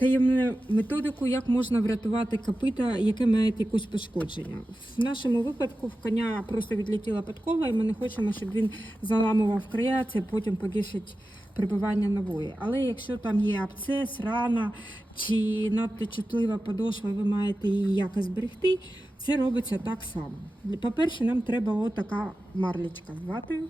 таємну методику, як можна врятувати копита, яке має якусь пошкодження. В нашому випадку в коня просто відлетіла подкова, і ми не хочемо, щоб він заламував края, це потім погіршить прибивання нової. Але якщо там є абцес, рана чи надто чутлива подошва, і ви маєте її якось зберегти, це робиться так само. По-перше, нам треба отака марлічка з ватою.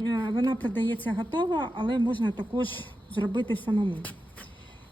Е, Вона продається готова, але можна також зробити самому.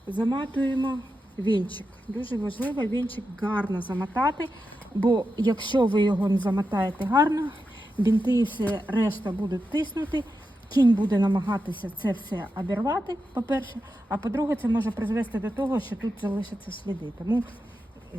Заматуємо вінчик. Дуже важливо вінчик гарно замотати, бо якщо ви його не замотаєте гарно, бінти і все решта будуть тиснути. Кінь буде намагатися це все обірвати, по-перше, а по-друге, це може призвести до того, що тут залишаться сліди. Тому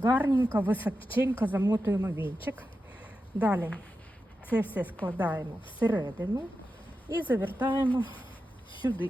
гарненько, височенько замотуємо вінчик. Далі це все складаємо всередину і завертаємо сюди.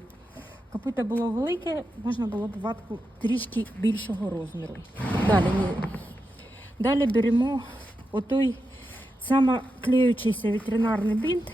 Копита було велике, можна було б ватку трішки більшого розміру. Далі. Далі беремо отой самоклеючийся ветеринарний бінт,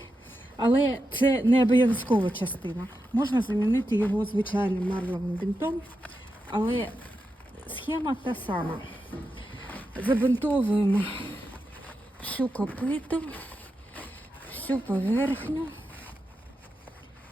але це не обов'язкова частина. Можна замінити його звичайним марловим бінтом, але схема та сама. Забинтовуємо всю копиту, всю поверхню.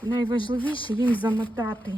Найважливіше їм замотати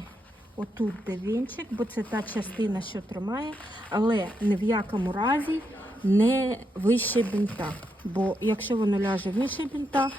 отут де вінчик, бо це та частина, що тримає, але ні в якому разі не вище бінта. Бо якщо воно ляже вище бінта,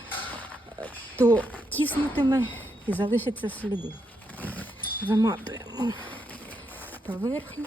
то тіснутиме і залишаться сліди. Заматуємо поверхню.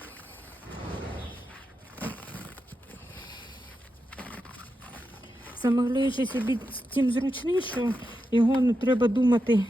Замовляючи собі тим зручний, що його не треба думати,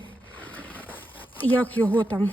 як його там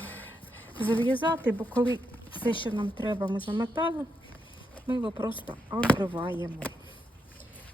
зав'язати, бо коли все, що нам треба, ми замотали, ми його просто обриваємо.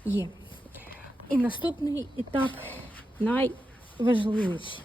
Є. І наступний етап найважливіший.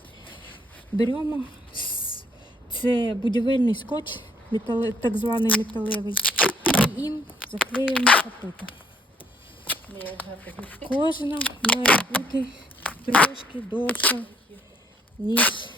Беремо це будівельний скотч, так званий металевий, і їм заклеюємо капута. Кожна має бути трошки довша, ніж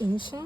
інша.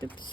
Типс.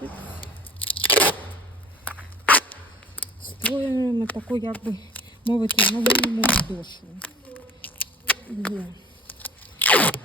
Типс. Створюємо таку, як би мовити, новинну дошу. Є.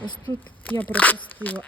Ось тут я пропустила,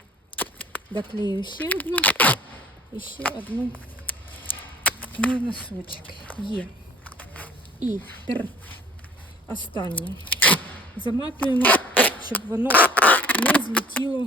доклею ще одну і ще одну на носочок. Є. І тепер останнє. Заматуємо, Щоб воно не злетіло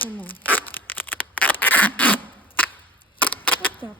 само. Отак.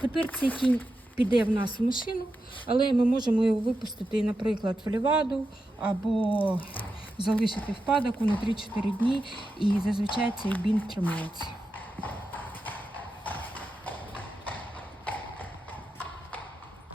Тепер цей кінь піде в нас в машину, але ми можемо його випустити, наприклад, в ліваду або залишити в падоку на 3-4 дні, і зазвичай цей бінт тримається.